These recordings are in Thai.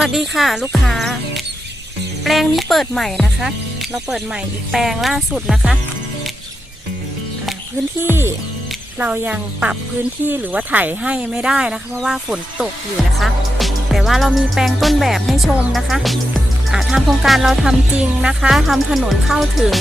วัสดีค่ะ ลูกค้า แปลงนี้เปิดใหม่นะคะ เราเปิดใหม่อีกแปลงล่าสุดนะคะพื้นที่เรายังปรับพื้นที่หรือว่าไถให้ไม่ได้นะคะ เพราะว่าฝนตกอยู่นะคะ แต่ว่าเรามีแปลงต้นแบบให้ชมนะคะอาทางโครงการเราทำจริงนะคะทำถนนเข้าถึง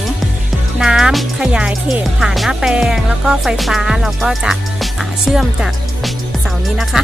น้ำขยายเขตผ่านหน้าแปลง แล้วก็ไฟฟ้าเราก็จะเชื่อมจากเสานี้นะคะ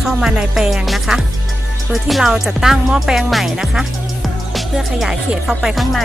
เข้ามาในแปลงนะคะ โดยที่เราจะตั้งหม้อแปลงใหม่นะคะ เพื่อขยายเขตเข้าไปข้างใน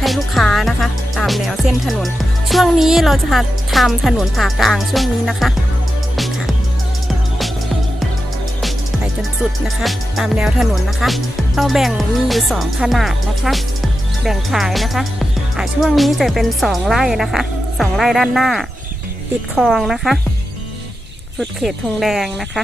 ให้ลูกค้านะคะ ตามแนวเส้นถนน ช่วงนี้เราจะทำถนนผ่ากลางช่วงนี้นะคะคะไปจนสุดนะคะ ตามแนวถนนนะคะ เราแบ่งมีอยู่ 2 ขนาดนะคะ แบ่งขายนะคะช่วงนี้จะเป็น 2ไร่นะคะ 2ไร่ด้านหน้า ติดคลองนะคะ สุดเขตธงแดงนะคะ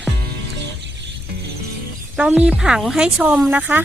เรามีผังให้ชมนะคะ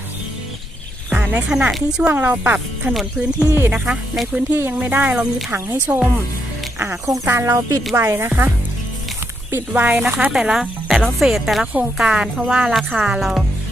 ในขณะที่ช่วงเราปรับถนนพื้นที่นะคะ ในพื้นที่ยังไม่ได้เรามีผังให้ชมโครงการเราปิดไวนะคะ ปิดไวนะคะ แต่ละแต่ละเฟสแต่ละโครงการ เพราะว่าราคาเรา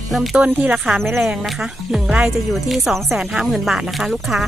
เริ่มต้นที่ราคาไม่แรงนะคะหนึ่งไร่จะอยู่ที่ 2 5 0 0 0 0 บาทนะคะ ลูกค้า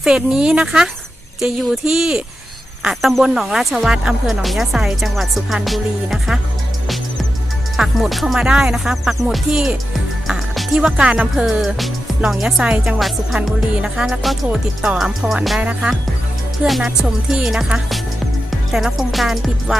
เฟสนี้นะคะ จะอยู่ที่ตำบลหนองราชวัตรอำเภอหนองยะไซจังหวัดสุพรรณบุรีนะคะ ปักหมุดเข้ามาได้นะคะ ปักหมุดที่ที่ว่าการอำเภอหนองยะไซจังหวัดสุพรรณบุรีนะคะ แล้วก็โทรติดต่ออัมพรได้นะคะ เพื่อนัดชมที่นะคะ แต่ละโครงการปิดไว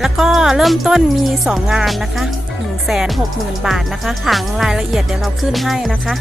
แล้วก็เริ่มต้นมี 2 งานนะคะ 1 6 0 0 0 0 บาทนะคะผังรายละเอียดเดี๋ยวเราขึ้นให้นะคะ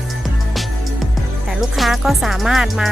แต่ลูกค้าก็สามารถมา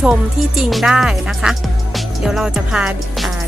ชมที่จริงได้นะคะ เดี๋ยวเราจะพา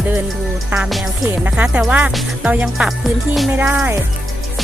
เดินดูตามแนวเขตนะคะ แต่ว่าเรายังปรับพื้นที่ไม่ได้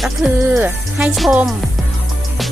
ก็คือให้ชม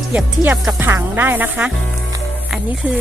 เปรียบเทียบกับผังได้นะคะ อันนี้คือ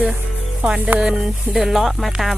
พรเดินเดินเลาะมาตาม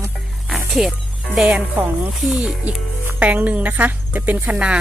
เขตแดนของที่อีกแปลงหนึ่งนะคะ จะเป็นคนา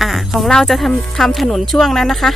อ่าของเราจะทำทำถนนช่วงนั้นนะคะ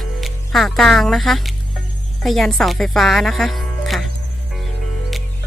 ผ่ากลางนะคะ พยันเสาไฟฟ้านะคะค่ะ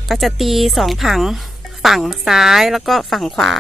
ก็จะตีสองผังฝั่งซ้ายแล้วก็ฝั่งขวา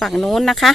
ฝั่งนู้นนะคะ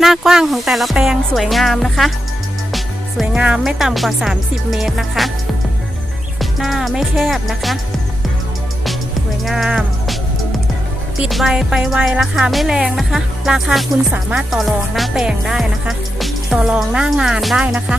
หน้ากว้างของแต่ละแปลงสวยงามนะคะ สวยงามไม่ต่ำกว่า 30 เมตรนะคะ หน้าไม่แคบนะคะ สวยงามปิดไวไปไวราคาไม่แรงนะคะ ราคาคุณสามารถต่อรองหน้าแปลงได้นะคะ ต่อรองหน้างานได้นะคะ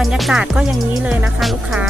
บรรยากาศก็อย่างนี้เลยนะคะ ลูกค้า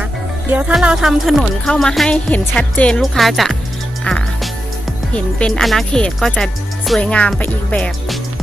เดี๋ยวถ้าเราทำถนนเข้ามาให้เห็นชัดเจนลูกค้าจะาเห็นเป็นอาณาเขตก็จะสวยงามไปอีกแบบ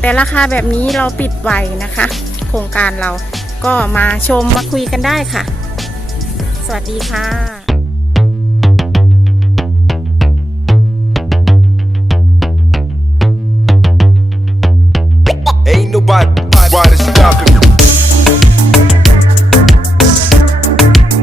แต่ราคาแบบนี้เราปิดไวนะคะ โครงการเราก็มาชมมาคุยกันได้ค่ะ สวัสดีค่ะ